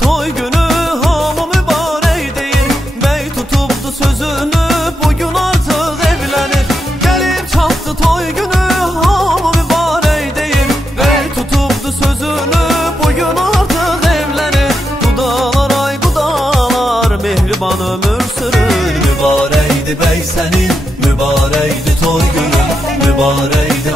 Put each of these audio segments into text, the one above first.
toy günü hamı mübarek değil. Bey tutuptu sözünü bugün artık evlenir. Gelip çattı toy günü hamı mübarek değil. Bey tutuptu sözünü bugün artık evlenir. Dudalar ay dudalar mihriban ömür sürür. Mübareydi bey senin mübareydi toy günü Mübareydi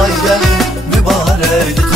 ay gelin mübareydi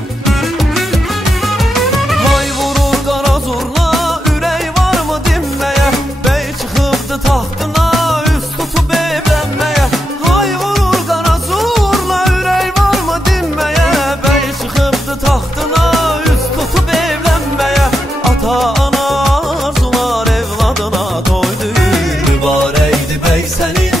Hadi bey senin